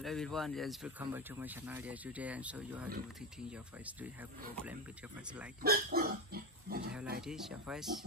Hello everyone, yes, welcome back to my channel. Yes, today I'm show you how to treating your face. Do you have problem with your face like this? You have like this your face?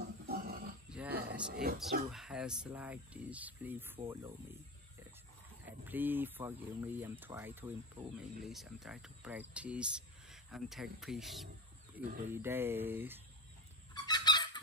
Yes, if you have like this, please follow me. Yes, and please forgive me. I'm trying to improve my English. I'm trying to practice and take peace every day.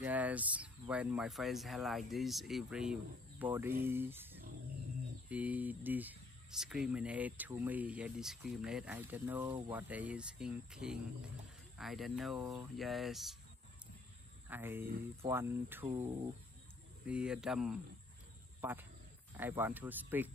Yes, when my face have like this, everybody he discriminate to me yeah discriminate. I don't know what they is thinking. I don't know yes. I want to hear them but i want to speak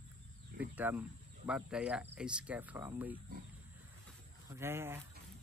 with them but they are escape from me. They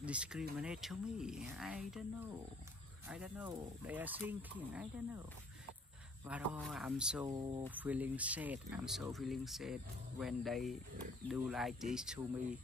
discriminate to me. I don't know. I don't know. They are thinking. I don't know but oh i'm so feeling sad i'm so feeling sad when they do like this to me.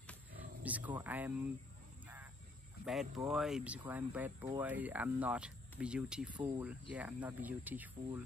Because i'm bad boy because i'm bad boy i'm not beautiful. Yeah i'm not beautiful.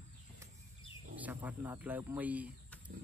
Support not love me.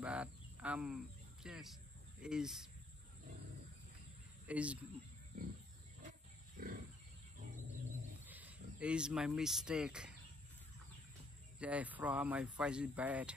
But um yes is is is my mistake yeah from my face is bad.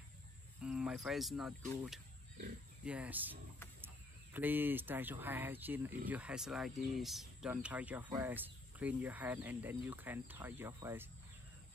My face is not good. Yes. Please try to hygiene. If you have like this don't touch your face. Clean your hand and then you can touch your face.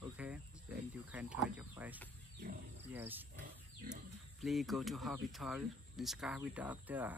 Okay? Then you can touch your face. Yes. Please go to hospital. Discuss with doctor.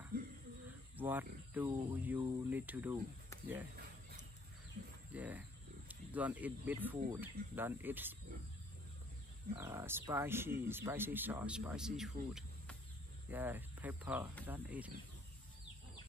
What do you need to do? Yeah. Yeah. Don't eat bad food. Don't eat spicy, spicy sauce, spicy food. Yeah, pepper, don't eat.